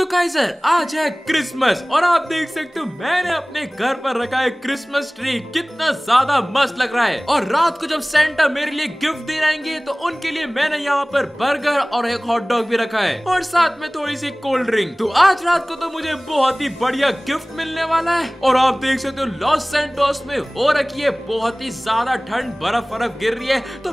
तो काइजर आज है क्रिसमस और आप देख सकते हो मैंने अपने घर पर रखा है क्रिसमस ट्री कितना ज़्यादा मस्त लग रहा है। और रात को जब सेंटा मेरे लिए गिफ्ट दे रहेंगे तो उनके लिए मैंने यहाँ पर बर्गर और एक हॉट डॉग भी रखा है। और साथ में थोड़ी सी कोल्ड ड्रिंक तो आज रात को तो मुझे बहुत ही बढ़िया गिफ्ट मिलने वाला है। और आप देख सकते हो लॉस सेंटोस में हो रखी है, बहुत ही ज़्यादा ठंड बर्फ़ बर्फ़ गिर रही है। तो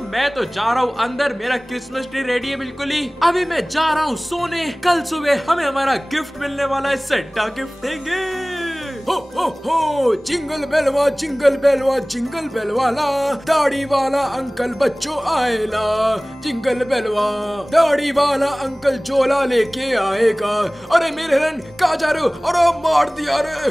मैं तो जा रहा हूँ अंदर, मेरा क्रिसमस ट्री रेडी है बिल्कुल ही। अभी मैं जा रहा हूँ सोने। कल सुबह हमें हमारा गिफ्ट मिलने वाला है सेंटा गिफ्ट देंगे। हो हो हो, जिंगल बेलवा जिंगल बेलवा, जिंगल बेल वाला दाढ़ी वाला अंकल बच्चों आएला। जिंगल बेलवा दाढ़ी वाला अंकल झोला लेके आएगा। अरे मेरे हिरन कहा जा रहे हो? अरे मार दिया रे।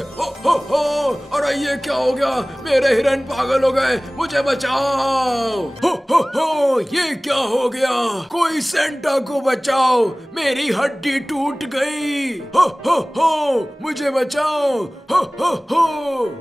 हो हो हो, अरे ये क्या हो गया? मेरे हिरन पागल हो गए। मुझे बचाओ। हो हो हो, ये क्या हो गया? कोई सेंटा को बचाओ। मेरी हड्डी टूट गई। हो हो हो, मुझे बचाओ। हो हो हो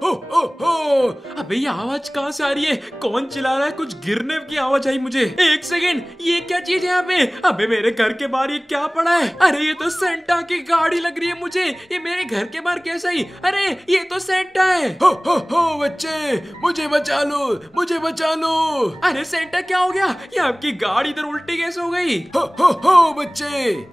हो हो हो अबे ये आवाज़ कहाँ से आ रही है? कौन चिल्ला रहा है? कुछ गिरने की आवाज़ आई मुझे। एक सेकेंड ये क्या चीज़ है यहाँ पे? अबे मेरे घर के बाहर ये क्या पड़ा है? अरे ये तो सेंटा की गाड़ी लग रही है मुझे। ये मेरे घर के बाहर कैसा ही? अरे ये तो सेंटा है। हो हो हो बच्चे मुझे बचा लो मुझे बचा लो अरे सेंटा क्या हो गया? ये आपकी गाड़ी इधर उल्टी कैसे हो गई? हो हो हो बच्चे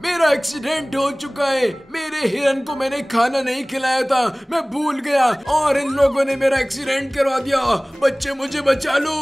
मेरा एक्सीडेंट हो चुका है। मेरे हिरन को मैंने खाना नहीं खिलाया था। मैं भूल गया और इन लोगों ने मेरा एक्सीडेंट करवा दिया। बच्चे मुझे बचा लो।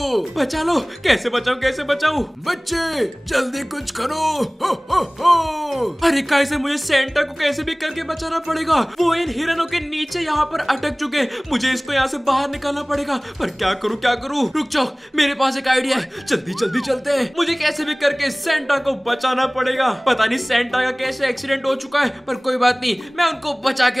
बचा लो। कैसे बचाऊं कैसे बचाऊं? बच्चे जल्दी कुछ करो। हो हो हो। अरे कैसे मुझे सेंटा को कैसे भी करके बचाना पड़ेगा? वो इन हिरनों के नीचे यहाँ पर अटक चुके मुझे इसको यहाँ से बाहर निकालना पड़ेगा। पर क्या करूँ क्या करूँ? रुक जाओ मेरे पास एक आइडिया है। जल्दी जल्दी चलते हैं। मुझे कैसे भी करके सेंटा को बचाना पड़ेगा। पता नहीं सेंटा का कैसे एक्सीडेंट हो चुका है पर कोई बात नहीं मैं उनको बचा के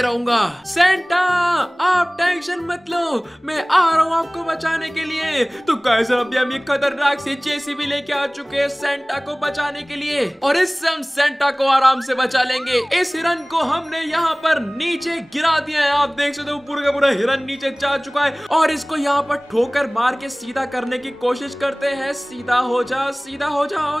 रहूँगा। सेंटा आप टेंशन मत लो। मैं आ रहा हूँ आपको बचाने के लिए। तो कैसे अभी हम ये खतरनाक सी जेसीबी लेके आ चुके हैं सेंटा को बचाने के लिए। और इससे हम सेंटा को आराम से बचा लेंगे। इस हिरन को हमने यहाँ पर नीचे गिरा दिया है। आप देख सकते हो, पूरा का पूरा हिरन नीचे जा चुका है। और इसको यहाँ पर ठोकर मार के सीधा करने की कोशिश करते हैं। सीधा हो जा, सीधा हो जा हो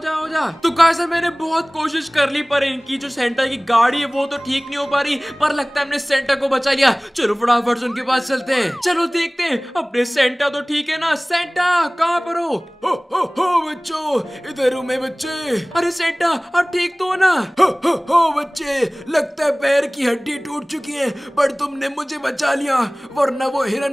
जा हो जा। तो कैसे मैंने बहुत कोशिश कर ली, पर इनकी जो सेंटा की गाड़ी है, वो तो ठीक नहीं हो पा रही। पर लगता है हमने सेंटा को बचा लिया। चलो फटाफट से उनके पास चलते हैं। चलो देखते हैं। अपने सेंटा तो ठीक है ना? सेंटा कहाँ पर हो? हो हो हो बच्चों इधर हूँ मैं बच्चे। अरे सेंटा अब ठीक तो हो ना? हो हो हो बच्चे लगता है पैर की हड्डी टूट चुकी है पर तुमने मुझे बचा लिया वरना वो हिरन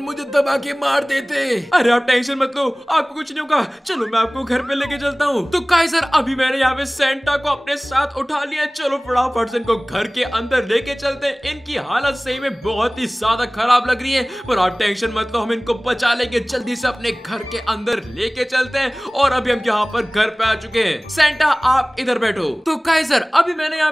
मुझे दबा के मार देते। अरे आप टेंशन मत लो आपको कुछ नहीं होगा। चलो मैं आपको घर पे लेके चलता हूँ। तो काइजर अभी मैंने यहाँ पे सेंटा को अपने साथ उठा लिया चलो फटाफट से इनको घर के अंदर लेके चलते इनकी हालत सही में बहुत ही ज़्यादा खराब लग रही है पर आप टेंशन मत लो हम इनको बचा लेंगे जल्दी से अपने घर के अंदर लेके चलते हैं और अभी हम यहाँ पर घर पे आ चुके हैं। सेंटा आप इधर बैठो। तो काइजर अभी मैंने यहाँ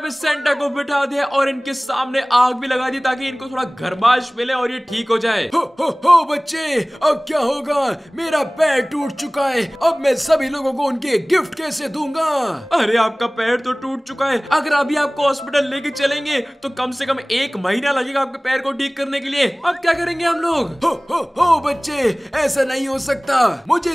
पे सेंटा को बिठा दिया और इनके सामने आग भी लगा दी ताकि इनको थोड़ा घरमाश मिले और ये ठीक हो जाए। हो हो हो बच्चे अब क्या होगा? मेरा पैर टूट चुका है। अब मैं सभी लोगों को उनके गिफ्ट कैसे दूँगा? अरे आपका पैर तो टूट चुका है। अगर अभी आपको हॉस्पिटल लेके चलेंगे तो कम से कम एक महीना लगेगा आपके पैर को ठीक करने के लिए। अब क्या करेंगे हम लोग? हो हो हो बच्चे ऐसा नहीं हो सकता। मुझे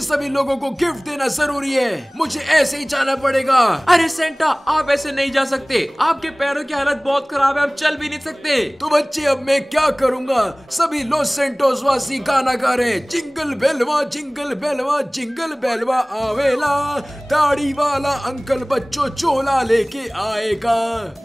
सभी लोगों को गिफ्ट देना ज़रूरी है। मुझे ऐसे ही जाना पड़ेगा। अरे सेंटा आप ऐसे नहीं जा सकते। आपके पैरों की हालत बहुत खराब है आप चल भी नहीं सकते। तो बच्चे अब मैं क्या करूँगा? सभी लॉस सेंटोस वासी गाना गा रहे जिंगल बेलवा जिंगल बेलवा जिंगल बेलवा आवेला। दाढ़ी वाला अंकल बच्चों चोला लेके आएगा।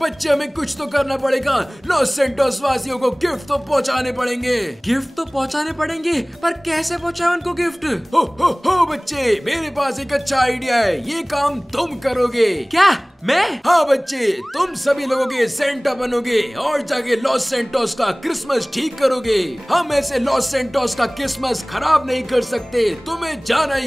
बच्चे हमें कुछ तो करना पड़ेगा। लॉस सेंटोस वासियों को गिफ्ट तो पहुँचाने पड़ेंगे। गिफ्ट तो पहुँचाने पड़ेंगे, पर कैसे पहुँचाए उनको गिफ्ट हो हो हो बच्चे, मेरे पास एक अच्छा आइडिया है, ये काम तुम करोगे। क्या? मैं? हाँ बच्चे तुम सभी लोगों के सेंटा बनोगे और जाके लॉस सेंटोस का क्रिसमस ठीक करोगे। हम ऐसे लॉस सेंटोस का क्रिसमस खराब नहीं कर सकते तुम्हें जाना ही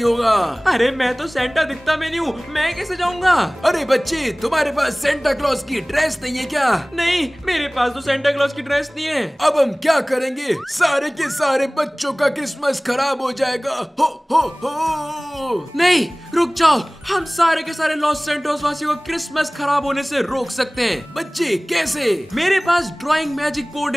होगा। अरे मैं तो सेंटा दिखता में नहीं हूँ। मैं कैसे जाऊँगा? अरे बच्चे तुम्हारे पास सेंटा क्लॉज की ड्रेस नहीं है क्या? नहीं मेरे पास तो सेंटा क्लॉज की ड्रेस नहीं है। अब हम क्या करेंगे? सारे के सारे बच्चों का क्रिसमस खराब हो जाएगा। हो हो हो। नहीं रुक जाओ। हम सारे के सारे लॉस सेंटोस वासियों को क्रिसमस क्रिसमस खराब होने से रोक सकते हैं। बच्चे, कैसे? मेरे पास ड्राइंग मैजिक बोर्ड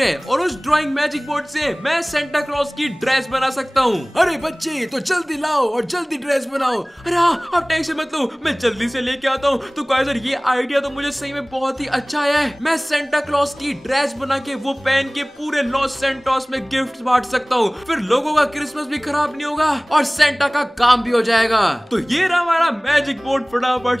है और उस ड्राइंग मैजिक बोर्ड से मैं सेंटा क्लॉज की ड्रेस बना सकता हूँ। अरे बच्चे तो जल्दी लाओ और जल्दी ड्रेस बनाओ। अरे हाँ आप टेंशन मत लो, मैं जल्दी से लेके आता हूँ। तो सर ये आइडिया तो मुझे सही में बहुत ही अच्छा आया है। मैं सेंटा क्लॉज की ड्रेस बना के वो पहन के पूरे लॉस सेंटोस में गिफ्ट बांट सकता हूँ। फिर लोगों का क्रिसमस भी खराब नहीं होगा और सेंटा का काम भी हो जाएगा। तो ये रहा हमारा मैजिक बोर्ड फटाफट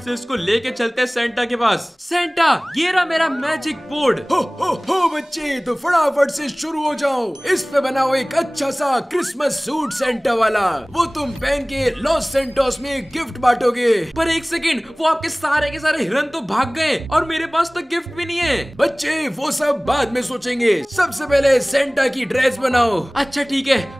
से, इसको लेके चलते हैं सेंटा के पास। सेंटा ये रहा मेरा मैजिक बोर्ड हो हो हो बच्चे तो फटाफट से शुरू हो जाओ। इस पे बनाओ एक अच्छा सा क्रिसमस सूट सेंटा वाला। वो तुम पहन के लॉस सेंटोस में गिफ्ट बांटोगे। पर एक सेकंड वो आपके सारे के सारे हिरन तो भाग गए और मेरे पास तो गिफ्ट भी नहीं है। बच्चे वो सब बाद में सोचेंगे। सबसे पहले सेंटा की ड्रेस बनाओ। अच्छा ठीक है।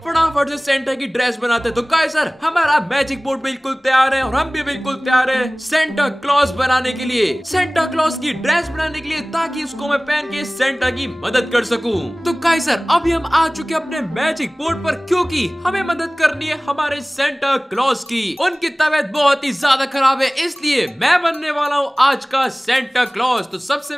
फटाफट से सेंटा की ड्रेस बनाते तो काय सर हमारा मैजिक बोर्ड बिल्कुल तैयार है और हम भी बिल्कुल तैयार है। सेंटा क्लॉज बनाने के लिए सेंटा क्लॉज की ड्रेस बनाने के लिए ताकि उसको मैं पहन के सेंटा की मदद कर सकूँ। तो काय सर अभी हम आ चुके अपने मैजिक बोर्ड पर क्योंकि हमें मदद करनी है हमारे सेंटा क्लॉज की। उनकी तबीयत बहुत ही ज़्यादा खराब है, इसलिए मैं बनने वाला हूँ आज का सेंटा क्लॉज तो सबसे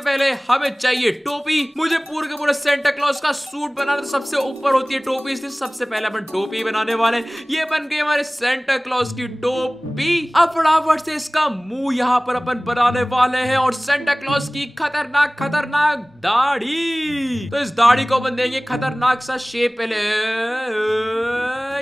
पहले हमें चाहिए टोपी। मुझे पूरे के पूरे सेंटा क्लॉज का सूट बनाना तो सबसे ऊपर होती है टोपी, इसलिए सबसे पहले अपन टोपी बनाने वाले ये बन गई हमारे सेंटा क्लॉज की टोपी। अब फटाफट से इसका मुँह यहाँ पर अपन बनाने वाले हैं और सेंटा क्लॉज की खतरनाक खतरनाक दाढ़ी। तो इस दाढ़ी को देंगे खतरनाक सा शेप पहले।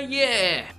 ये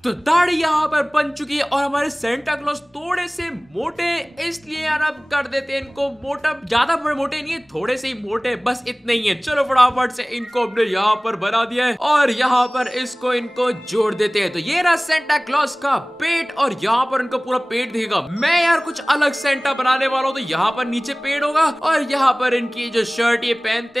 तो दाढ़ी यहाँ पर बन चुकी है और हमारे सेंटा क्लॉज थोड़े से मोटे, इसलिए यार अब कर देते हैं इनको मोटा। ज़्यादा बड़े मोटे नहीं है, थोड़े से ही मोटे, बस इतने ही है। चलो फटाफट से इनको हमने यहाँ पर बना दिया है और यहाँ पर इसको, इनको जोड़ देते हैं। तो ये रहा सेंटा क्लॉज का पेट और यहाँ पर इनका पूरा पेट दिखेगा। मैं यार कुछ अलग सेंटा बनाने वाला हूँ तो यहाँ पर नीचे पेड़ होगा और यहाँ पर इनकी जो शर्ट ये पहनते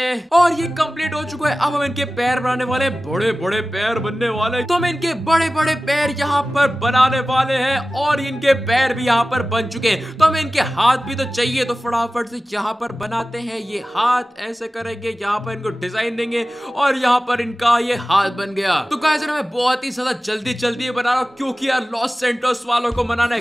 हैं, और ये कंप्लीट हो चुका है। अब हम इनके पैर बनाने वाले बड़े बड़े पैर बनने वाले। तो हम इनके बड़े बड़े पैर यहाँ पर बनाने वाले हैं, और इनके पैर भी यहाँ पर बन चुके हैं। तो हमें इनके हाथ भी तो चाहिए तो फटाफट से यहाँ पर बनाते हैं। ये हाथ ऐसे करेंगे, यहाँ पर इनको डिज़ाइन देंगे, और यहाँ पर इनका ये हाथ बन गया। तो गाइस मैं बहुत ही ज़्यादा जल्दी जल्दी बना रहा हूँ, क्योंकि यार लॉस सेंटोस वालों को मनाना है।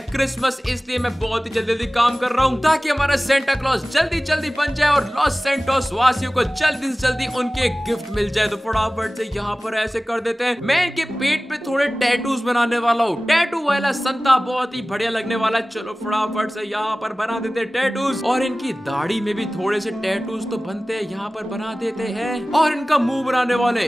क्रिसमस इसलिए मैं बहुत ही जल्दी जल्दी काम कर रहा हूँ ताकि हमारा सेंटा क्लॉज जल्दी जल्दी बन जाए और लॉस सेंटोस वासियों को जल्दी से जल्दी उनके गिफ्ट मिल जाए। तो फटाफट से यहाँ पर ऐसे कर देते हैं। मैं इनके पेट पे थोड़े टैटूज बनाने वाला हूँ। टैटू वाला संता बहुत ही बढ़िया लगने वाला है। चलो फटाफट से यहाँ पर बना देते हैं टैटूज और इनकी दाढ़ी में भी थोड़े से टैटूज तो बनते हैं। यहाँ पर बना देते हैं। और इनका मुँह बनाने वाले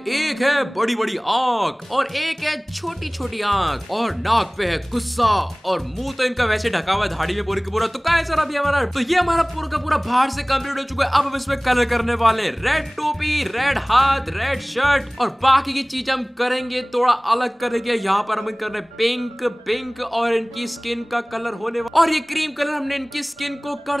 एक है बड़ी बड़ी आँख और एक है छोटी छोटी आँख। और नाक पे है गुस्सा और मुँह तो इनका वैसे ढका हुआ दाढ़ी में पूरी का पूरा। तो क्या है सर अभी हमारा तो ये हमारा पूरा का पूरा बाहर से कंप्लीट हो चुका है। अब हम इसमें कलर करने वाले रेड टोपी रेड हाथ रेड शर्ट और बाकी की चीज़ हम करेंगे, थोड़ा अलग करेंगे। यहाँ पर हम कर रहे पिंक पिंक और इनकी स्किन का कलर होने वाला और ये क्रीम कलर हमने इनकी स्किन को कर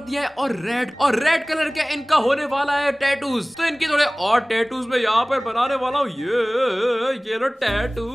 दिया है और रेड और रेड कलर का इनका होने वाला है? टैटूज तो इनके थोड़े और टैटूज में यहाँ पर बनाने वाला हूँ। ये ये लो टैटू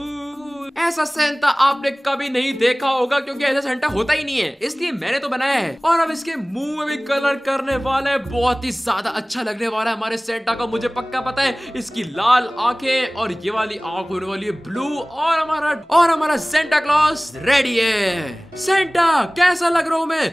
ऐसा सेंटा आपने कभी नहीं देखा होगा क्योंकि ऐसा सेंटा होता ही नहीं है। इसलिए मैंने तो बनाया है। और अब इसके मुँह में भी कलर करने वाला है। बहुत ही ज़्यादा अच्छा लगने वाला है हमारे सेंटा का, मुझे पक्का पता है। इसकी लाल आँखें और ये वाली आँख होने वाली है ब्लू और हमारा और हमारा सेंटा क्लॉस रेडी है। सेंटा कैसा लग रहा हूँ मैं?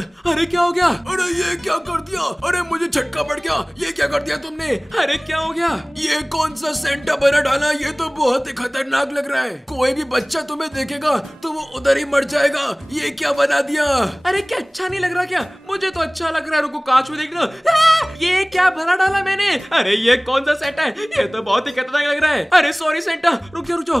अरे, क्या हो गया? अरे, ये क्या कर दिया? अरे, मुझे झटका पड़ गया? ये क्या कर दिया तुमने? अरे क्या हो गया? ये कौन सा सेंटा बना डाला? ये तो बहुत ही खतरनाक लग रहा है। कोई भी बच्चा तुम्हें देखेगा तो वो उधर ही मर जाएगा। ये क्या बना दिया? अरे क्या अच्छा नहीं लग रहा क्या? मुझे तो अच्छा लग रहा है। रुको कांच में देखना। आ, ये क्या भरा डाला मैंने? अरे ये कौन सा सेट है? ये तो बहुत ही खतरनाक लग रहा है। अरे सॉरी सेंटा रुक जाओ रुक जाओ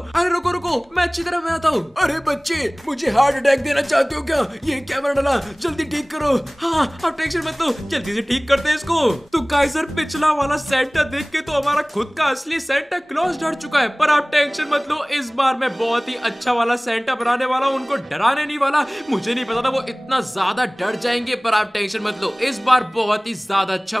अरे रुको रुको मैं अच्छी तरह बनाता हूँ। अरे बच्चे मुझे हार्ट अटैक देना चाहते हो क्या? ये क्या बना डाला? जल्दी ठीक करो। हाँ अब टेंशन मत लो। जल्दी से ठीक करते हैं इसको। तो काइजर पिछला वाला सेंटा देख के तो हमारा खुद का असली सेंटा क्लॉज डर चुका है। पर आप टेंशन मत लो, इस बार मैं बहुत ही अच्छा वाला सेंटा बनाने वाला हूँ, उनको डराने नहीं वाला। मुझे नहीं पता था वो इतना ज़्यादा डर जाएँगे, पर आप टेंशन मत लो, इस बार बहुत ही ज़्यादा अच्छा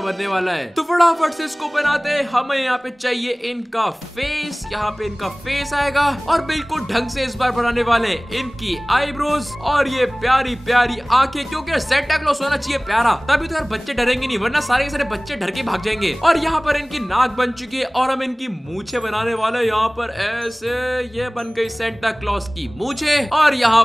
बनने वाला है। तो फटाफट से इसको बनाते हैं। हमें यहाँ पे चाहिए इनका फेस यहाँ पे इनका फेस आएगा, और बिल्कुल ढंग से इस बार बनाने वाले इनकी आईब्रोज और ये प्यारी प्यारी आँखें, क्योंकि सेंटा क्लॉस होना चाहिए प्यारा। तभी तो यार बच्चे डरेंगे नहीं, वरना सारे सारे बच्चे डर के भाग जाएँगे। और यहाँ पर इनकी नाक बन चुकी है और हम इनकी मूछे बनाने वाले यहाँ पर ऐसे ये बन गई सेंटा क्लॉस की मूछे। और यहाँ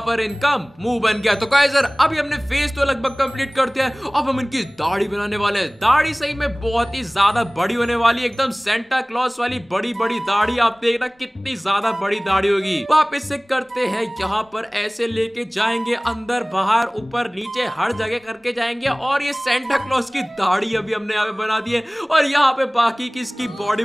पर इनका मुँह बन गया। तो काइजर अभी हमने फेस तो लगभग कंप्लीट कर दिया है। अब हम इनकी दाढ़ी बनाने वाले हैं। दाढ़ी सही में बहुत ही ज़्यादा बड़ी होने वाली, एकदम सेंटा क्लॉस वाली बड़ी बड़ी दाढ़ी। आप देखना कितनी ज़्यादा बड़ी दाढ़ी होगी। वापिस से करते हैं, यहाँ पर ऐसे लेके जाएँगे अंदर, बाहर, ऊपर, नीचे, हर जगह करके जाएँगे। और ये सेंटा क्लॉस की दाढ़ी अभी हमने यहाँ पे बना दी है और यहाँ पे बाकी की इसकी बॉडी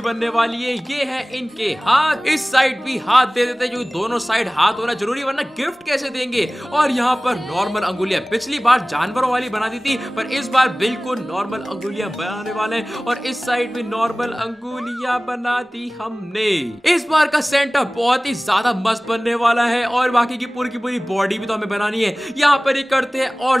बनने वाली है? ये है इनके हाथ। इस साइड भी हाथ दे देते जो दोनों साइड हाथ होना ज़रूरी वरना गिफ्ट कैसे देंगे? और यहाँ पर नॉर्मल अंगुलियाँ। पिछली बार जानवरों वाली बना दी थी, पर इस बार बिल्कुल नॉर्मल अंगुलियाँ बनाने वाले और इस साइड भी नॉर्मल अंगुलियाँ बना दी हमने। इस बार का सेंटर बहुत ही ज़्यादा मस्त बनने वाला है, और बाकी की पूरी की पूरी बॉडी भी तो हमें बनानी है। यहाँ पर ये करते हैं, और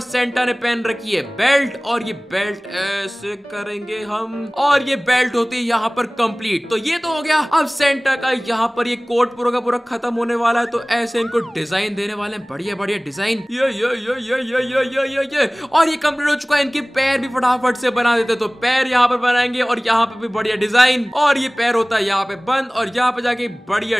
सेंटा ने पहन रखी है बेल्ट और ये बेल्ट ऐसे करेंगे हम। और ये बेल्ट होती है यहाँ पर कंप्लीट तो ये तो हो गया। अब सेंटा का यहाँ पर ये कोट पूरा का पूरा खत्म होने वाला है। तो ऐसे इनको डिज़ाइन देने वाले हैं। बढ़िया बढ़िया डिज़ाइन ये ये ये ये ये ये ये ये ये। और ये कंप्लीट हो चुका है। इनके पैर भी फटाफट से बना देते तो पैर यहाँ पर बनाएँगे और यहाँ पे भी बढ़िया डिज़ाइन और ये पैर होता है यहाँ पे बंद। और यहाँ पे जाके बढ़िया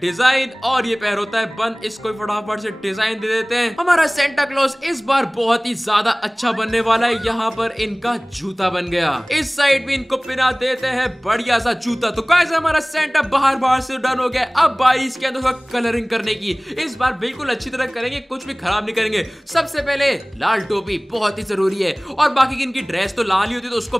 डिज़ाइन और ये पैर होता है बंद। इसको फटाफट से डिज़ाइन दे देते हैं। हमारा सेंटा क्लॉज इस बार बहुत ही ज़्यादा अच्छा बनने वाला है। यहाँ पर इनका जूता बन गया। इस साइड भी इनको पिना देते हैं। बढ़िया सा जूता। तो कैसे हमारा सेंटा बाहर बाहर से डन हो गया। अब बारी इसके अंदर कलरिंग करने की। इस बार बिल्कुल अच्छी तरह करेंगे, कुछ भी खराब नहीं करेंगे। सबसे पहले लाल टोपी बहुत ही ज़रूरी है। और बाकी की इनकी ड्रेस तो लाल ही होती है तो उसको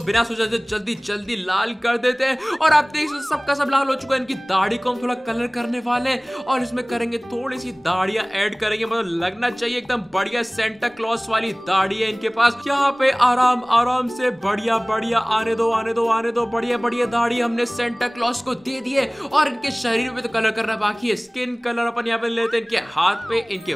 बिना सोचा जल्दी जल्दी लाल कर देते हैं। और आप देख सकते सबका सब लाल हो चुका है। इनकी दाढ़ी को हम थोड़ा कलर करने वाले हैं। और इसमें करेंगे थोड़ी सी दाढ़ियाँ ऐड करेंगे। मतलब लगना चाहिए, एकदम बढ़िया सेंटा क्लॉस वाली दाढ़ी है इनके पास। यहाँ पे आराम आराम से बढ़िया बढ़िया आने दो आने दो आने दो। बढ़िया बढ़िया दाढ़ी हमने सेंटा क्लॉस को दे दी है और इनके शरीर पे तो कलर करना बाकी है। स्किन कलर अपन यहाँ पे लेते हैं इनके हाथ पे, इनके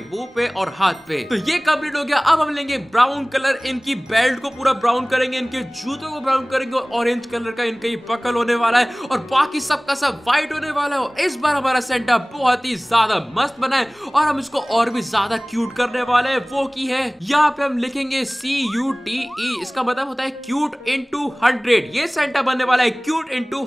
मुँह पे और हाथ पे। तो ये कंप्लीट हो गया? अब हम लेंगे ब्राउन कलर इनकी बेल्ट को पूरा ब्राउन करेंगे, इनके जूतों को ब्राउन करेंगे और ऑरेंज कलर का इनका ये पकल होने वाला है और बाकी सबका सब व्हाइट होने वाला है। इस बार हमारा सेंटा बहुत ही ज़्यादा मस्त बना है और हम इसको और भी ज़्यादा क्यूट करने वाले हैं। वो की है? यहाँ पे हम लिखेंगे सी यू टी ई इसका मतलब होता है क्यूट इन टू हंड्रेड ये सेंटा बनने वाला है क्यूट इन टू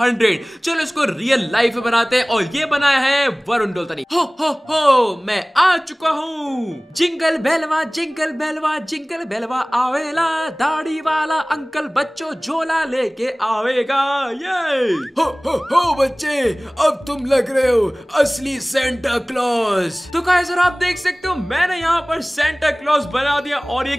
हंड्रेड चलो इसको रियल लाइफ में बनाते हैं और ये बनाया है वरुण डोलतनी। हो हो हो मैं आ चुका हूँ। जिंगल बेलवा जिंगल बेलवा जिंगल बेलवा आवेला। दाढ़ी वाला अंकल बच्चों झोला लेके आवेगा। ये हो हो हो बच्चे अब तुम लग रहे हो असली सेंटा क्लॉज तो सर आप देख सकते हो मैंने यहाँ पर सेंटा क्लॉज बना दिया और ये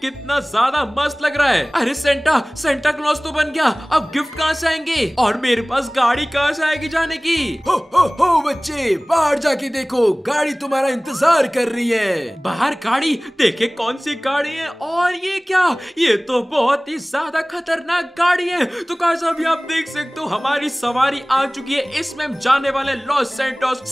कितना ज़्यादा मस्त लग रहा है। अरे सेंटा सेंटा क्लॉज तो बन गया। अब गिफ्ट कहाँ से आएँगे? और मेरे पास गाड़ी कहाँ से आएगी जाने की? हो हो हो बच्चे बाहर जाके देखो। गाड़ी तुम्हारा इंतज़ार कर रही है। बाहर गाड़ी? देखे कौन सी गाड़ी है? और ये क्या? ये तो बहुत ही ज़्यादा खतरनाक गाड़ी है। तो कैसा अभी आप देख सकते हो हमारी सवारी आ चुकी है। इसमें हम जाने वाले लॉस सेंटोस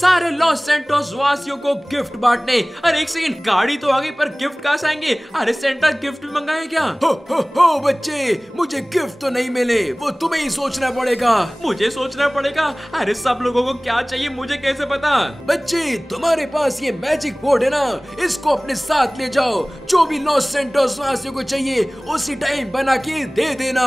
सारे लॉस सेंटोस वासियों को गिफ्ट बांटने। अरे एक सेकंड गाड़ी तो आ गई पर गिफ्ट कहाँ से आएँगे? अरे सेंटा गिफ्ट भी मंगाए क्या? हो हो हो बच्चे मुझे गिफ्ट तो नहीं मिले वो तुम्हें ही सोचना पड़ेगा। मुझे सोचना पड़ेगा। अरे सब लोगों को क्या चाहिए मुझे कैसे पता? बच्चे तुम्हारे पास ये मैजिक बोर्ड है ना इसको अपने साथ ले जाओ। जो भी लॉस सेंटोस वासियों को चाहिए उसी टाइम बना के दे देना।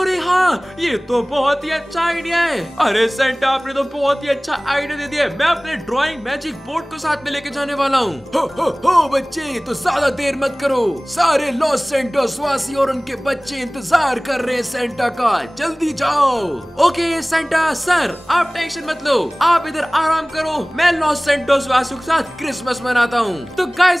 अरे हाँ ये तो बहुत ही अच्छा आइडिया है। अरे सेंटा आपने तो बहुत ही अच्छा आइडिया दे दिया मैं अपने ड्राइंग मैजिक बोर्ड को साथ में लेके जाने वाला हूँ। हो हो हो बच्चे तो ज़्यादा देर मत करो। सारे लॉस सेंटोस वासी और उनके बच्चे इंतज़ार कर रहे हैं सेंटा का जल्दी जाओ। ओके, सेंटा, सर, आप टेंशन मत लो। आप इधर आराम करो। मैं लॉस सेंटोस वासियों के साथ क्रिसमस मनाता हूँ। तो गाइस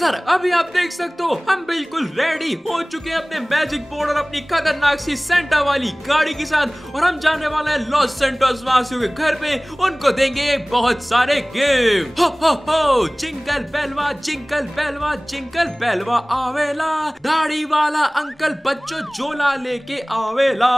सर अभी आप देख सकते हो, हम बिल्कुल रेडी हो चुके हैं अपने मैजिक बोर्ड और अपनी खतरनाक सी सेंटा वाली गाड़ी के साथ। और हम जाने वाले हैं लॉस सेंटोस वासु के घर पे। उनको देंगे बहुत सारे गिफ्ट हो हो हो, जिंगल बेलवा जिंगल बेलवा जिंगल बेलवा, आवेला। दाढ़ी वाला अंकल बच्चों, झोला लेके आवेला।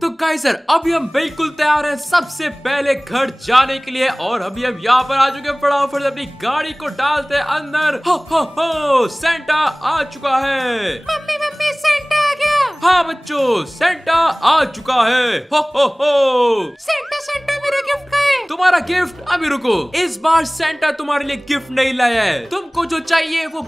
तो गाइस सर अभी हम बिल्कुल तैयार हैं सबसे पहले घर जाने के लिए और अभी हम यहाँ पर आ चुके हैं। फटाफट अपनी गाड़ी को डालते हैं अंदर। हो हो हो सेंटा आ चुका है। मम्मी मम्मी सेंटा आ गया। हाँ बच्चों सेंटा आ चुका है। हो हो हो। सेंटा सेंटा मेरा गिफ्ट का है? तुम्हारा गिफ्ट अभी रुको। इस बार सेंटा तुम्हारे लिए गिफ्ट नहीं लाया है। तुमको जो चाहिए वो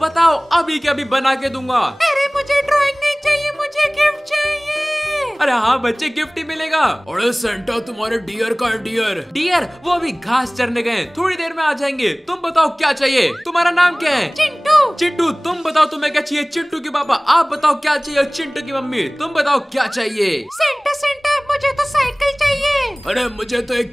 बताओ अभी के अभी बना के दूँगा। अरे मुझे ड्राइंग नहीं चाहिए मुझे गिफ्ट चाहिए। अरे हाँ बच्चे गिफ्ट ही मिलेगा। अरे सेंटा तुम्हारे डियर का डियर डियर वो अभी घास चरने गए थोड़ी देर में आ जाएँगे। तुम बताओ क्या चाहिए? तुम्हारा नाम क्या है? चिंटू। चिंटू तुम बताओ तुम्हें क्या चाहिए? चिंटू के पापा आप बताओ क्या चाहिए? चिंटू की मम्मी तुम बताओ क्या चाहिए? सेंटा सेंटा मुझे तो साइकिल चाहिए। अरे मुझे तो एक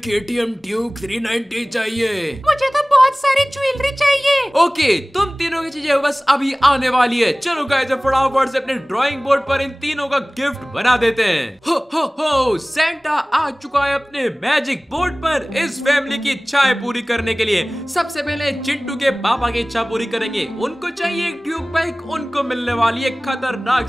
K T M tube three ninety चाहिए। मुझे तो बहुत सारी ज्वेलरी चाहिए। ओके तुम तीनों की चीज़ें बस अभी आने वाली है। चलो गाइस फटाफट से अपने ड्राइंग बोर्ड पर इन तीनों का गिफ्ट बना देते हैं। हो हो हो सेंटा आ चुका है अपने मैजिक बोर्ड पर इस फैमिली की इच्छाएँ पूरी करने के लिए। सबसे पहले चिंटू के पापा की इच्छा पूरी करेंगे। उनको चाहिए एक ड्यूक बाइक उनको मिलने वाली है खतरनाक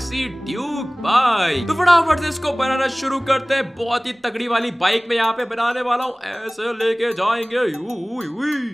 सी ड्यूक बाइक तो फटाफट से इसको बनाना शुरू करते हैं। बहुत ही तगड़ी वाली बाइक में यहाँ पे बनाने वाला हूँ। ऐसे लेके जाएँगे।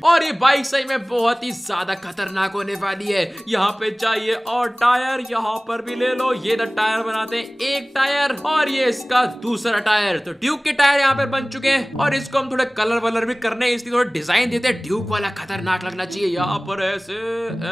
और ये बाइक सही में बहुत ही ज़्यादा खतरनाक होने वाली है। यहाँ पे चाहिए और टायर यहाँ पर भी ले लो। ये टायर बनाते हैं, एक टायर और ये इसका दूसरा टायर तो ड्यूक के टायर यहाँ पे बन चुके हैं। और इसको हम थोड़े कलर वलर भी करने इसकी थोड़ा डिज़ाइन देते हैं। ड्यूक वाला खतरनाक लगना चाहिए यहाँ पर। ऐसे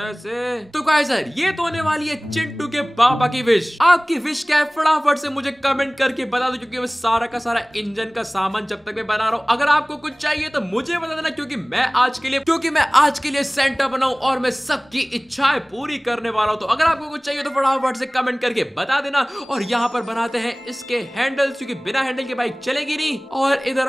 ऐसे। तो गाइस सर ये तो होने वाली है चिंटू के पापा की विश आपकी विश क्या है? फटाफट से मुझे कमेंट करके बता दो, क्योंकि सारा का सारा इंजन का सामान जब तक मैं बना रहा हूँ। अगर आपको कुछ चाहिए तो मुझे बता देना, क्योंकि मैं आज के लिए क्योंकि मैं आज के लिए सेंटा बनाऊँ और मैं सबकी इच्छाएँ पूरी करने वाला हूँ। तो अगर आपको कुछ चाहिए तो फटाफट से कमेंट करके बता देना। और यहाँ पर बनाते हैं इसके हैंडल्स क्योंकि बिना हैंडल के बाइक चलेगी नहीं। और इधर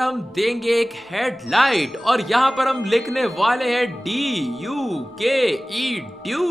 हम देंगे एक हेडलाइट और यहाँ पर हम लिखने वाले हैं डी यू के ई ड्यू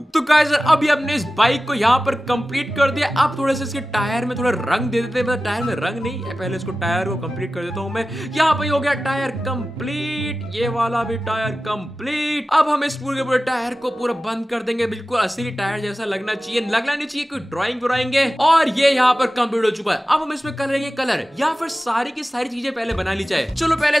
तो गाइस अभी हमने इस बाइक को यहाँ पर कंप्लीट कर दिया। अब थोड़े से इसके टायर में थोड़ा रंग दे देते हैं। मतलब टायर में रंग नहीं है, पहले इसको टायर को कंप्लीट कर देता हूँ मैं। यहाँ पे हो गया टायर कंप्लीट। ये वाला भी टायर कंप्लीट। अब हम इस पूरे पूरे टायर को पूरा बंद कर देंगे। बिल्कुल असली टायर जैसा लगना चाहिए। लगना नहीं चाहिए, कोई ड्राइंग व्राइंग और ये यहाँ पर कंप्लीट हो चुका है। अब हम इसमें करेंगे कलर। या फिर सारी की सारी चीज़ें पहले बना ली जाए। चलो पहले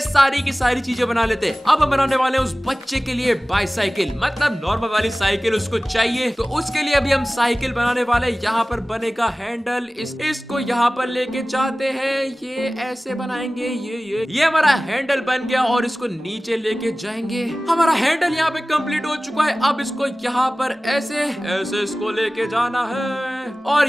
सारी की सारी चीज़ें बना लेते हैं। अब हम बनाने वाले उस बच्चे के लिए बाईसाइकिल मतलब नॉर्मल वाली साइकिल उसको चाहिए। तो उसके लिए अभी हम साइकिल बनाने वाले यहाँ पर बनेगा हैंडल इस, इसको यहाँ पर लेके जाते हैं। ये ऐसे बनाएँगे ये ये। ये हमारा हैंडल बन गया और इसको नीचे लेके जाएँगे। हमारा हैंडल यहाँ पे कंप्लीट हो चुका है। अब इसको यहाँ पर ऐसे ऐसे इसको लेके जाना है। और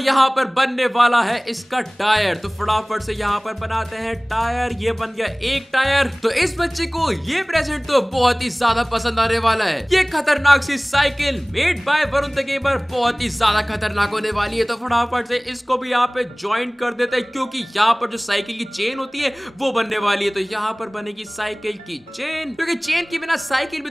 यहाँ पर बनने वाला है इसका टायर। तो फटाफट से यहाँ पर बनाते हैं टायर। ये बन गया एक टायर। तो इस बच्चे को ये प्रेजेंट तो बहुत ही ज़्यादा पसंद आने वाला है। ये खतरनाक सी साइकिल मेड बाय वरुण तकेबर बहुत ही ज़्यादा खतरनाक होने वाली है। तो फटाफट से इसको भी यहाँ पे ज्वाइन कर देते हैं, क्योंकि यहाँ पर जो साइकिल की चेन होती है वो बनने वाली है। तो यहाँ पर बनेगी साइकिल की चेन, क्योंकि चेन के बिना साइकिल भी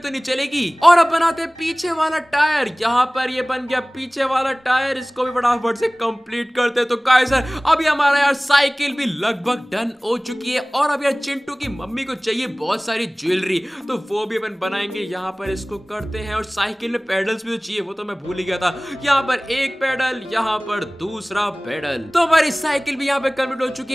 तो नहीं चलेगी। और अब बनाते हैं पीछे वाला टायर। यहाँ पर ये बन गया पीछे वाला टायर। इसको भी फटाफट से कंप्लीट करते तो सर अभी हमारा यार साइकिल भी लगभग डन हो चुकी है। और अब यार चिंटू की मम्मी को चाहिए बहुत सारी ज्वेलरी तो वो भी अपन बनाएँगे। यहाँ पर इसको करते हैं। और साइकिल में पेडल्स भी तो चाहिए। वो तो मैं भूल ही गया था। यहाँ पर एक पेडल यहाँ पर दूसरा पेडल तो हमारी साइकिल भी यहाँ पे कंप्लीट हो चुकी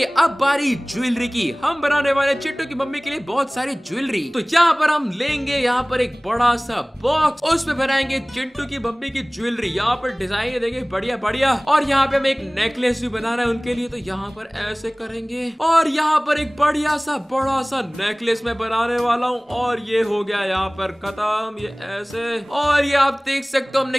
है। अब बारी ज्वेलरी की। हम बनाने वाले चिट्टू की मम्मी के लिए बहुत सारी ज्वेलरी। तो यहाँ पर हम लेंगे यहाँ पर एक बड़ा सा बॉक्स उसमें बनाएँगे चिंटू की मम्मी की ज्वेलरी। यहाँ पर डिज़ाइन देंगे बढ़िया बढ़िया। और यहाँ पे हम एक नेकलेस भी बना रहे हैं उनके लिए तो यहाँ पर ऐसे करेंगे। और यहाँ पर एक बढ़िया सा, बड़ा सा नेकलेस मैं बनाने वाला हूँ। और ये हो गया यहाँ पर खत्म, ये ऐसे। और ये आप देख सकते हो, हमने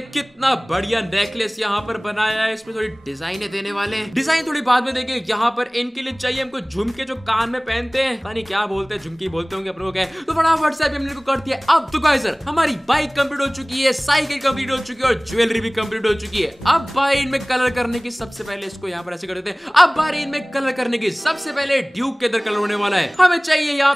कितना बढ़िया नेकलेस यहाँ पर बनाया है। इसमें थोड़ी डिजाइने देने वाले डिज़ाइन थोड़ी बाद में देंगे यहाँ पर इनके लिए चाहिए हमको झुमके, जो कान में पहनते हैं। पता नहीं क्या बोलते हैं, झुमकी बोलते होंगे, अपने को तो फटाफट से हमने को कर दिया। अब तो गाइस सर, हमारी बाइक कंप्लीट हो चुकी है साइकिल कंप्लीट हो चुकी है और ज्वेलरी भी कंप्लीट हो चुकी है। अब बाई इनमें कलर करने की सबसे पहले इसको यहाँ पर ऐसे कर देते हैं। अब बारी इनमें कलर करने की सबसे पहले ड्यूक के अंदर कलर होने वाला है। हमें चाहिए यहाँ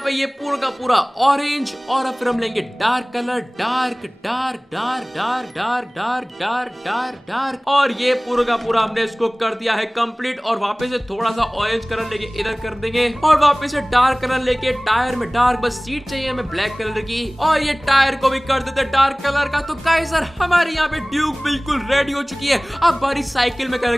पे ये पूरा का पूरा ऑरेंज और अब फिर हम लेंगे dark colour dark dark dark dark dark dark dark dark dark और ये पूरा का पूरा हमने इसको कर दिया है कंप्लीट और वापस से थोड़ा सा ऑरेंज कलर लेके इधर कर देंगे। और वापस से डार्क कलर लेके टायर में डार्क बस सीट चाहिए हमें ब्लैक कलर की। और ये टायर को भी कर देते डार्क कलर का। तो गाइस सर हमारे यहाँ पे ड्यूक बिल्कुल रेडी हो चुकी है। अब बारी साइकिल में कलर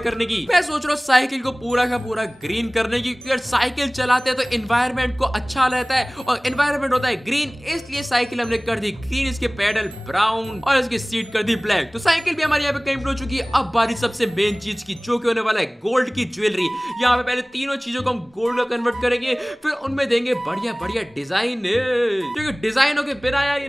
करने की। मैं सोच रहा हूँ साइकिल को पूरा का पूरा ग्रीन करने की। क्योंकि साइकिल चलाते हैं तो इन्वायरमेंट को अच्छा रहता है। और इन्वायरमेंट होता है ग्रीन इसलिए साइकिल हमने कर दी। ग्रीन इसके पेडल ब्राउन और इसकी सीट कर दी ब्लैक तो साइकिल भी हमारे यहाँ पे कहीं हो चुकी है। अब बारी सबसे मेन चीज़ की, जो की होने वाला है गोल्ड की ज्वेलरी यहाँ पे पहले तीनों चीज़ों को हम गोल्ड में कन्वर्ट करेंगे फिर उनमें देंगे बढ़िया बढ़िया डिज़ाइन क्योंकि डिजाइनों के बिना यार ये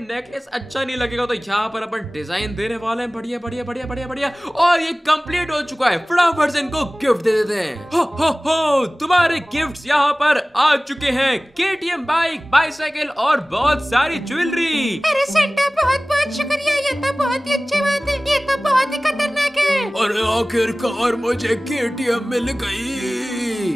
नेकलेस अच्छा नहीं लगेगा तो यहाँ पर अपन डिज़ाइन देने वाले हैं। बढ़िया बढ़िया बढ़िया बढ़िया बढ़िया। और ये कंप्लीट हो चुका है। फटाफट से इनको गिफ्ट दे देते हैं। हो हो हो तुम्हारे गिफ्ट्स यहाँ पर आ चुके हैं। केटीएम बाइक बाइसाइकिल और बहुत सारी ज्वेलरी अरे सेंटा बहुत बहुत शुक्रिया। ये तो बहुत ही अच्छी बात है। ये तो बहुत ही खतरनाक है। अरे आखिरकार मुझे केटीएम मिल गई।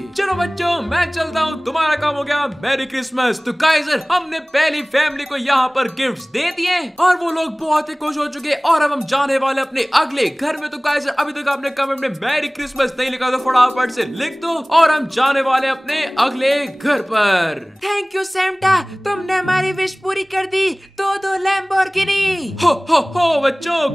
चलो बच्चों मैं चलता हूँ। तुम्हारा काम हो गया। मैरी क्रिसमस तो काइजर हमने पहली फैमिली को यहाँ पर गिफ्ट दे दिए और वो लोग बहुत ही खुश हो चुके और अब हम जाने वाले अपने अगले घर में। तो काइजर अभी तक आपने कमेंट में मैरी क्रिसमस नहीं लिखा तो फटाफट से लिख दो। और हम जाने वाले अपने अगले घर पर। थैंक यू सेंटा तुमने हमारी विश पूरी कर दी। दो दो लैम्बोर्गिनी हो हो हो बच्चों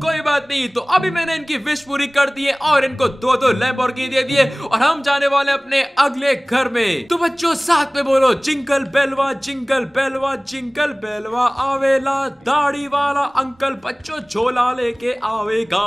कोई बात नहीं। तो अभी मैंने इनकी विश पूरी कर दी है और इनको दो दो लैम्बोर्गिनी दे दिए। और हम जाने वाले अपने अगले घर में। तो बच्चों, साथ में बोलो, जिंगल बेलवा जिंगल बेलवा जिंगल बेलवा आवेला, दाढ़ी वाला अंकल बच्चों झोला लेके आवेगा।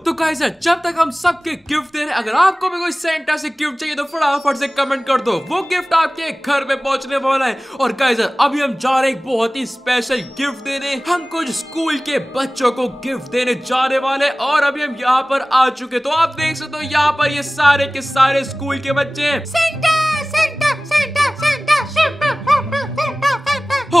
तो कैसे जब तक हम सबके गिफ्ट दे रहे अगर आपको भी कोई सेंटा से गिफ्ट चाहिए तो फटाफट से कमेंट कर दो। वो गिफ्ट आपके घर में पहुँचने वाला है। और कैसर अभी हम जा रहे बहुत ही स्पेशल गिफ्ट देने। हम कुछ स्कूल के बच्चों को गिफ्ट देने जाने वाले और अभी हम यहाँ पर आ चुके तो आप देख सकते हो, यहाँ पर ये सारे के सारे स्कूल के बच्चे हैं। Santa Santa Santa Santa Santa Santa Santa ho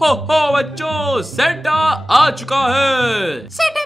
ho ho बच्चों सेंटा आ चुका है। सेंटा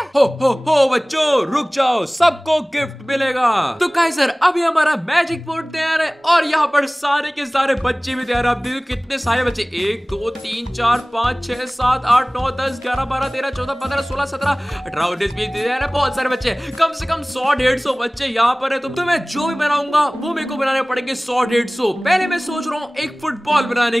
हो हो हो बच्चों रुक जाओ सबको गिफ्ट मिलेगा। तो काइसर अभी हमारा मैजिक बोर्ड तैयार है और यहाँ पर सारे के सारे बच्चे भी तैयार है। कितने सारे बच्चे। एक दो तीन चार पाँच छह सात आठ नौ दस ग्यारह बारह तेरह चौदह पंद्रह सोलह सत्रह अठारह उन्नीस बीस तैयार है बहुत सारे बच्चे कम से कम सौ डेढ़ सौ बच्चे यहाँ पर है। तो, तो मैं जो भी बनाऊँगा वो मेरे को बनाने पड़ेंगे सौ डेढ़ सौ। पहले मैं सोच रहा हूँ एक फुटबॉल बनाने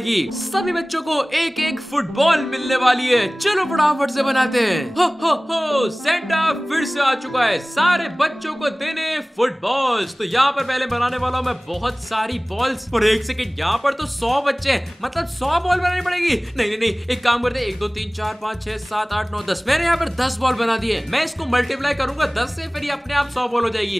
की। सभी बच्चों को एक एक फुटबॉल मिलने वाली है। चलो फटाफट से बनाते हैं। हो हो हो सेंटा फिर से आ चुका है। सारे बच्चों को देने फुटबॉल्स तो यहाँ पर पहले बनाने वाला हूँ मैं बहुत सारी बॉल्स और एक सेकंड यहाँ पर तो सौ बच्चे हैं। मतलब सौ बॉल बनानी पड़ेगी। नहीं नहीं नहीं, एक काम करते एक, दो, तीन, चार, पाँच, छह, सात, आठ, नौ, दस। मैंने यहाँ पर दस बॉल बना दिए मैं इसको मल्टीप्लाई करूँगा। दस से फिर अपने आप सौ बॉल हो जाएगी।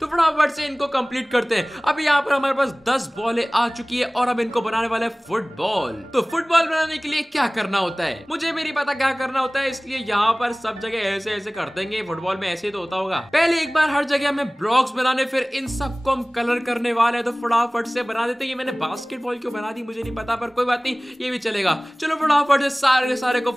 तो फटाफट से इनको कंप्लीट करते हैं। अभी यहाँ पर हमारे पास दस बॉलें आ चुकी है और अब इनको बनाने वाले फुटबॉल तो फुटबॉल बनाने के लिए क्या करना होता है? मुझे भी नहीं पता क्या करना होता है। इसलिए यहाँ पर सब जगह ऐसे ऐसे कर देंगे फुटबॉल में ऐसे ही तो होता होगा। पहले एक बार हर जगह हमें ब्लॉक्स बनाने, फिर इन सबको हम कलर करने वाले हैं तो फटाफट से बना देते हैं। ये मैंने बास्केटबॉल क्यों बना दी, मुझे नहीं पता, पर कोई बात नहीं, ये भी चलेगा। चलो फटाफट से सारे सारे को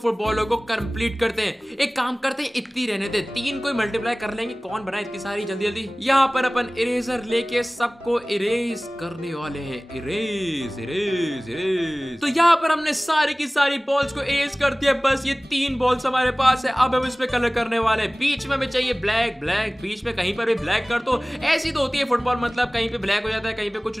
फुटबॉलों को कंप्लीट करते हैं। एक काम करते हैं, इतनी रहने दे, तीन को मल्टीप्लाई कर लेंगे। कौन बनाए इतनी सारी जल्दी जल्दी? यहाँ पर अपन इरेजर लेके सबको इरेज करने वाले हैं। इरेज इरेज इरेज तो यहाँ पर हमने सारी की सारी बॉल्स को इरेज कर दिया। बस ये तीन बॉल्स हमारे पास है। अब हम इसमें कलर करने वाले हैं, बीच में हमें चाहिए ब्लैक ब्लैक बीच में कहीं पर भी ब्लैक कर दो। ऐसी तो होती है फुटबॉल मतलब कहीं पे ब्लैक हो जाता है, कहीं पे कुछ हो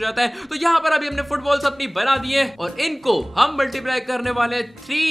जाता है। तो यहाँ पर अभी हमने फुटबॉल्स अपनी बना दिए और इनको हम मल्टीप्लाई करने वाले three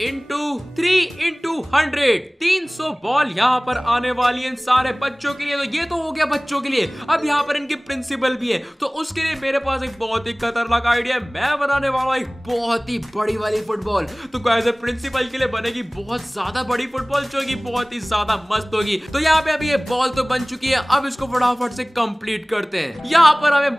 into three into hundred तीन सौ बॉल यहाँ पर आने वाली है इन सारे बच्चों के लिए। तो ये तो हो गया बच्चों के लिए। अब यहाँ पर इनकी प्रिंसिपल भी है। तो उसके लिए मेरे पास एक बहुत ही खतरनाक आइडिया है। मैं बनाने वाला एक बहुत ही बड़ी वाली फुटबॉल तो कैसे प्रिंसिपल के लिए बनेगी बहुत ज़्यादा बड़ी फुटबॉल जो कि बहुत ही ज़्यादा मस्त होगी। तो यहाँ पे अभी ये बॉल तो बन चुकी है। अब इसको फटाफट से कंप्लीट करते हैं। यहाँ पर हमें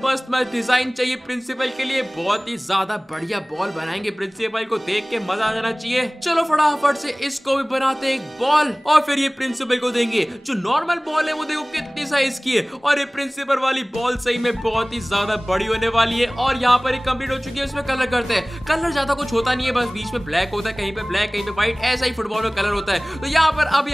मस्त मस्त डिज़ाइन चाहिए प्रिंसिपल के लिए। बहुत ही ज़्यादा बढ़िया बॉल बनाएँगे प्रिंसिपल को। देख के मज़ा आ जाना चाहिए। चलो फटाफट से इसको भी बनाते एक बॉल और फिर ये प्रिंसिपल को देंगे। जो नॉर्मल बॉल है, वो देखो कितनी साइज़ की है। और ये प्रिंसिपल वाली बॉल सही में बहुत ही ज़्यादा बड़ी होने वाली है। और यहाँ पर कंप्लीट हो चुकी है इसमें कलर करते हैं। कलर ज़्यादा कुछ होता नहीं है, बस बीच में ब्लैक होता है, कहीं पे ब्लैक कहीं पे व्हाइट ऐसा ही फुटबॉल में कलर होता है। तो यहाँ पर अभी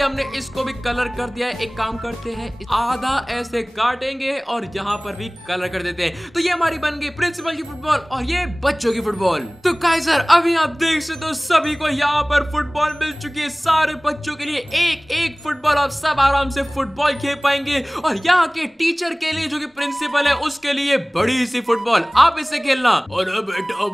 हमने इसको भी कलर कर दिया है। एक काम करते हैं, आधा ऐसे काटेंगे और यहाँ पर भी कलर कर देते हैं। तो ये हमारी बन गई प्रिंसिपल की फुटबॉल और ये बच्चों की फुटबॉल तो काइजर अभी आप देख सकते हो सभी को यहाँ पर फुटबॉल मिल चुकी है सारे बच्चों के लिए। एक एक फुटबॉल आप सब आराम से फुटबॉल खेल पाएँगे। और यहाँ के टीचर के लिए जो कि प्रिंसिपल है, उसके लिए बड़ी सी फुटबॉल। आप इसे खेलना। और बेटा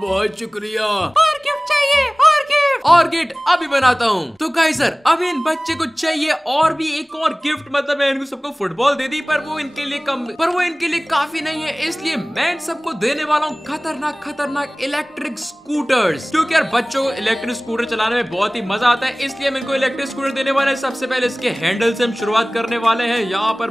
बहुत शुक्रिया। और गिफ्ट चाहिए? और और गिफ्ट अभी बनाता हूँ। तो सर अब इन बच्चे को चाहिए और भी एक और गिफ्ट मतलब मैं इनको सबको फुटबॉल दे दी, पर वो इनके लिए कम, पर वो इनके लिए काफ़ी नहीं है, इसलिए मैं इन सबको देने वाला हूँ खतरनाक खतरनाक इलेक्ट्रिक स्कूटर्स क्योंकि यार, बच्चों को इलेक्ट्रिक स्कूटर चलाने में बहुत ही मज़ा आता है, इसलिए हम इनको इलेक्ट्रिक स्कूटर देने वाले हैं। सबसे पहले इसके हैंडल से हम शुरुआत करने वाले हैं। यहाँ पर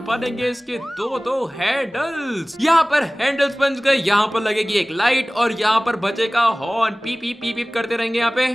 बनेंगे इसके दो दो हैंडल्स यहाँ पर हैंडल्स बन गए, यहाँ पर लगेगी एक लाइट और यहाँ पर बचेगा हॉर्न पी पी पी पी करते रहेंगे यहाँ पे।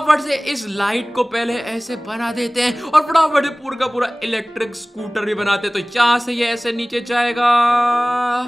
फटाफट से इस लाइट को पहले ऐसे बना देते हैं और फटाफट से पूरा का पूरा इलेक्ट्रिक स्कूटर भी बनाते हैं। तो यहाँ से ये ऐसे नीचे जाएगा।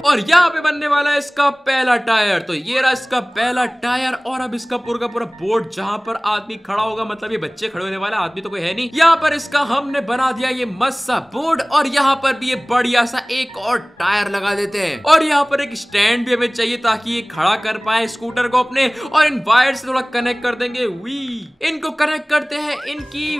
और यहाँ पे बनने वाला है इसका पहला टायर। तो ये रहा इसका पहला टायर और अब इसका पूरा का पूरा बोर्ड जहाँ पर आदमी खड़ा होगा मतलब ये बच्चे खड़े होने वाला, आदमी तो कोई है नहीं। यहाँ पर इसका हमने बना दिया ये मस्त सा बोर्ड और यहाँ पर भी ये बढ़िया सा एक और टायर लगा देते हैं। और यहाँ पर एक स्टैंड भी हमें चाहिए ताकि ये खड़ा कर पाए स्कूटर को अपने। और इन वायर से थोड़ा कनेक्ट कर देंगे। वी इनको कनेक्ट करते हैं इनकी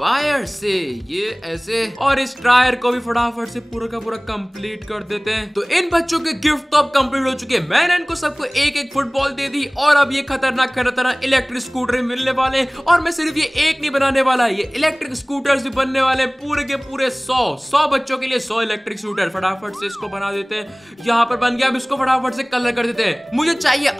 वायर से। ये ऐसे। और इस टायर को भी फटाफट से पूरा का पूरा कंप्लीट कर देते हैं। तो इन बच्चों के गिफ्ट तो अब कंप्लीट हो चुके हैं। मैंने इनको सबको एक एक फुटबॉल दे दी। और अब ये खतरनाक खतरनाक इलेक्ट्रिक स्कूटर मिलने वाले और मैं सिर्फ़ ये एक नहीं बनाने वाला, ये इलेक्ट्रिक स्कूटर्स भी बनने वाले पूरे के पूरे सौ सौ बच्चों के लिए सौ इलेक्ट्रिक स्कूटर फटाफट से इसको बना देते हैं। यहाँ पर बन गया, अब इसको फटाफट से कलर कर देते हैं। मुझे चाहिए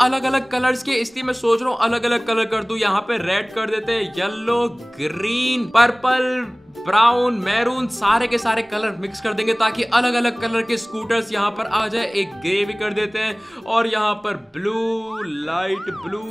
अलग अलग कलर्स के, इसलिए मैं सोच रहा हूँ अलग अलग कलर कर दू। यहाँ पे रेड कर देते हैं। Yellow green purple brown, maroon, सारे के सारे कलर मिक्स कर देंगे ताकि अलग अलग कलर के स्कूटर्स यहाँ पर आ जाए। एक ग्रे भी कर देते हैं और यहाँ पर blue, light blue,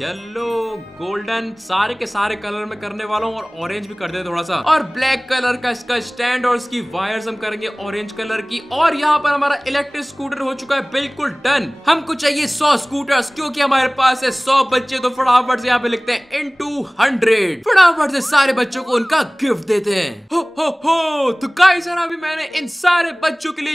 yellow, golden, सारे के सारे कलर में करने वाला हूँ और ऑरेंज भी कर दे थोड़ा सा और ब्लैक कलर का इसका स्टैंड और इसकी वायर्स हम करेंगे ऑरेंज कलर की। और यहाँ पर हमारा इलेक्ट्रिक स्कूटर हो चुका है, बिल्कुल डन। हमको चाहिए सौ स्कूटर्स, क्योंकि हमारे पास है सौ बच्चे तो फटाफट से यहाँ पे लिखते हैं, इन टू हंड्रेड। फटाफट से सारे बच्चों को उनका गिफ्ट देते हैं। हो हो हो तो गाइस सर अभी मैंने इन सारे बच्चों के लिए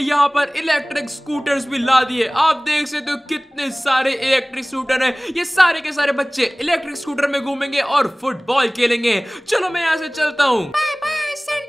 यहाँ पर इलेक्ट्रिक स्कूटर्स भी ला दिए। आप देख सकते हो कितने सारे इलेक्ट्रिक स्कूटर हैं। ये सारे के सारे बच्चे इलेक्ट्रिक स्कूटर में घूमेंगे और फुटबॉल खेलेंगे। चलो, मैं यहाँ से चलता हूँ।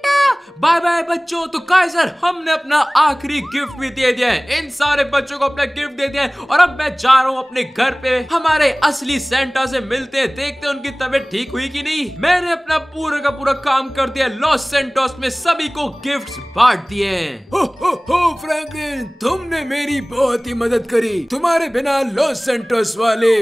बाय बाय बाय बच्चों। तो काइजर हमने अपना आखिरी गिफ्ट भी दे दिया है। इन सारे बच्चों को अपना गिफ्ट दे दिया है। और अब मैं जा रहा हूँ अपने घर पे। हमारे असली सेंटा से मिलते हैं। देखते हैं उनकी तबीयत ठीक हुई कि नहीं। मैंने अपना पूरा का पूरा काम कर दिया। लॉस सेंटोस में सभी को गिफ्ट्स बांट दिए हो। हो हो फ्रैंकलिन तुमने मेरी बहुत ही मदद करी। तुम्हारे बिना लॉस सेंटोस वाले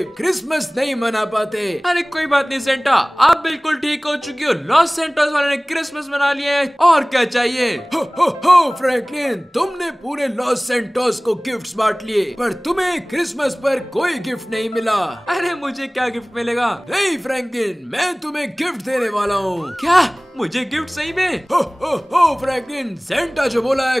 क्रिसमस नहीं मना पाते। अरे कोई बात नहीं सेंटा आप बिल्कुल ठीक हो चुकी हो। लॉस सेंटोस वाले ने क्रिसमस मना लिया। है और क्या चाहिए? हो हो हो फ्रैंकलिन तुमने पूरे लॉस सेंटोस को गिफ्ट्स बांट लिए पर तुम्हें क्रिसमस पर कोई गिफ्ट नहीं मिला। अरे मुझे क्या गिफ्ट मिलेगा? नहीं फ्रैंकलिन मैं तुम्हें गिफ्ट देने वाला हूँ। क्या? मुझे गिफ्ट सही में? हो हो हो फ्रैंकलिन सेंटा जो बोला है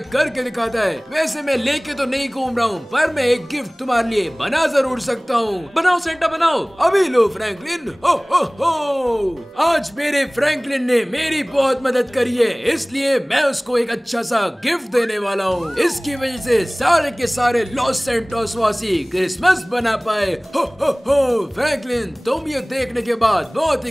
करके दिखाता है। वैसे मैं लेके तो नहीं घूम रहा हूँ पर मैं एक गिफ्ट तुम्हारे लिए बना ज़रूर सकता हूँ। बनाओ सेंटा बनाओ। अभी लो फ्रैंकलिन हो हो हो। आज मेरे फ्रैंकलिन ने मेरी बहुत मदद करी है इसलिए मैं उसको एक अच्छा सा गिफ्ट देने वाला हूँ। इसकी वजह से सारे के सारे लॉस सेंटोस वासी क्रिसमस बना पाए। हो हो फ्रैंकलिन तुम ये देखने के बाद बहुत ही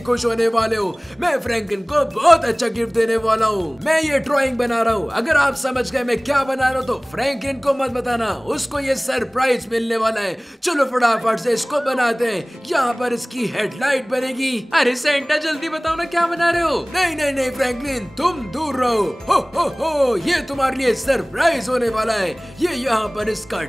खुश होने वाले हो। मैं फ्रैंकलिन को बहुत अच्छा गिफ्ट देने वाला हूँ। मैं ये ड्रॉइंग बना रहा हूँ। अगर आप समझ गए मैं क्या बना रहा हूँ तो फ्रैंकलिन को मत बताना। उसको ये सरप्राइज़ मिलने वाला है। चलो फटाफट से इसको बनाते हैं। यहाँ पर इसकी हेडलाइट बनेगी। अरे सेंटा जल्दी बताओ ना क्या बना रहे हो? नहीं नहीं नहीं फ्रैंकलिन तुम दूर रहो। हो हो हो, ये तुम्हारे लिए सरप्राइज़ होने वाला है। ये यहाँ पर इसका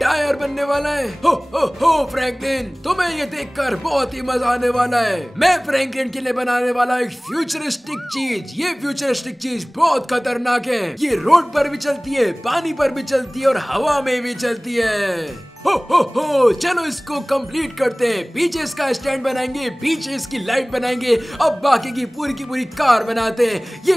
टायर बनने वाला है। हो हो हो फ्रैंकलिन तुम्हें ये देखकर बहुत ही मज़ा आने वाला है। मैं फ्रैंकलिन के लिए बनाने वाला एक फ्यूचरिस्टिक चीज़। ये फ्यूचरिस्टिक चीज़ बहुत खतरनाक है। ये रोड पर भी चलती है, पानी पर भी चलती है और हवा में भी चलती है। हो हो हो। चलो इसको कंप्लीट करते हैं। पीछे इसका स्टैंड बनाएँगे, पीछे इसकी लाइट बनाएँगे। अब बाकी की पूरी की पूरी कार बनाते हैं। ये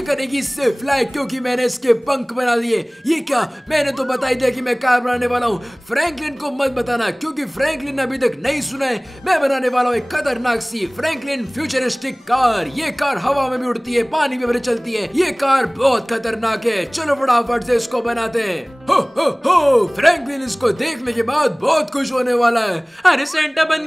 करेगी इससे फ्लाई क्योंकि मैंने इसके पंख बना दिए ये क्या? मैंने तो बता ही दिया कि मैं कार बनाने वाला हूँ। फ्रैंकलिन को मत बताना, क्योंकि फ्रैंकलिन अभी तक नहीं सुना है। मैं बनाने वाला हूँ एक खतरनाक सी फ्रैंकलिन फ्यूचरिस्टिक कार ये कार हवा में भी उड़ती है, पानी में भी चलती है। ये कार बहुत खतरनाक है। चलो फटाफट से इसको बनाते हैं। हो हो हो। फ्रैंकलिन इसको देखने के बाद बहुत खुश होने वाला है। अरे सेंटा बन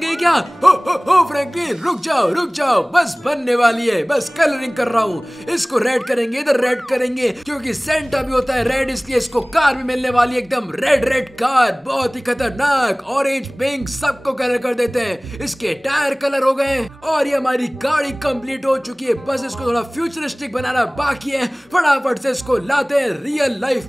गई क्या? हो हो हो फ्रैंकलिन रुक जाओ रुक जाओ। बस बनने वाली है, बस कलरिंग कर रहा हूँ। इसको रेड करेंगे, इधर रेड करेंगे, क्योंकि सेंटा भी होता है रेड इसलिए इसको कार भी मिलने वाली है एकदम। रेड रेड कार बहुत ही खतरनाक ऑरेंज पिंक सबको कलर कर देते हैं। इसके टायर कलर हो गए। और ये हमारी गाड़ी कंप्लीट हो चुकी है। बस इसको थोड़ा फ्यूचरिस्टिक बनाना बाकी है। फटाफट से इसको लाते हैं रियल लाइफ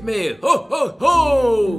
में। हो हो हो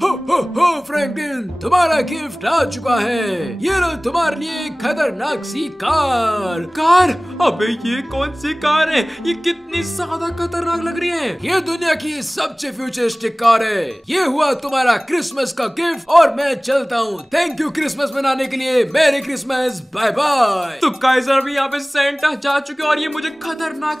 हो हो हो फ्रैंकलिन तुम्हारा गिफ्ट आ चुका है। ये लो तुम्हारे लिए खतरनाक सी कार। कार? अबे ये कौन सी कार है? ये कितनी ज़्यादा खतरनाक लग रही है। ये दुनिया की सबसे फ्यूचरिस्टिक कार है। ये हुआ तुम्हारा क्रिसमस का गिफ्ट और मैं चलता हूँ। थैंक यू क्रिसमस मनाने के लिए। मेरी क्रिसमस बाय बाय तो काइजर भी यहाँ पे सेंटा जा चुके और ये मुझे खतरनाक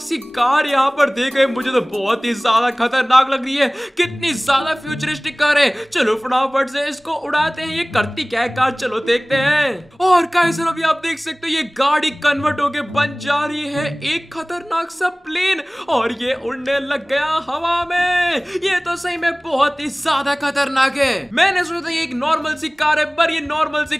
सी कार यहाँ पर दे गए। मुझे तो बहुत ही ज़्यादा खतरनाक लग रही है। कितनी ज़्यादा फ्यूचरिस्टिक कार है। चलो फटाफट से इसको उड़ाते हैं ये करती क्या है? कार, चलो देखते हैं। और काइजर अभी आप देख सकते हो, ये गाड़ी कन्वर्ट होके बन जा रही है, एक खतरनाक सा प्लेन और ये उड़ने लग गया हवा में। ये तो सही में बहुत ही ज़्यादा खतरनाक है। मैंने सोचा था ये एक नॉर्मल सी कार है, पर ये नॉर्मल सी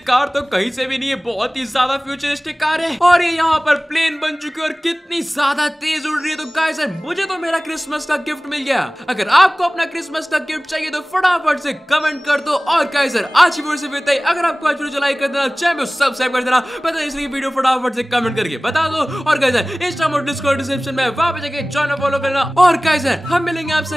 कार तो कहीं से भी नहीं है, बहुत ही ज़्यादा फ्यूचरिस्टिक कार है। और ये यहाँ पर प्लेन बन चुकी है और कितनी ज़्यादा तेज उड़ रही है। तो गाइस मुझे तो मेरा क्रिसमस का गिफ्ट मिल गया। अगर आपको अपना क्रिसमस का गिफ्ट चाहिए तो फटाफट से कमेंट कर दो। और गाइसर आज की वीडियो से है। अगर आपको आज वीडियो लाइक कर देना, चैनल सब्सक्राइब कर देना पता इसलिए वीडियो फटाफट से कमेंट करके बता दो। और कैसे इंस्टाग्राम और डिस्कॉर्ड डिस्क्रिप्शन में वहाँ पे जाके जॉइन फॉलो करना। और कैसे हम मिलेंगे आपसे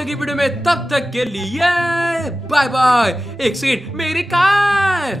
अगली वीडियो में। तब तक के लिए बाय बाय एक सेकंड मेरी कार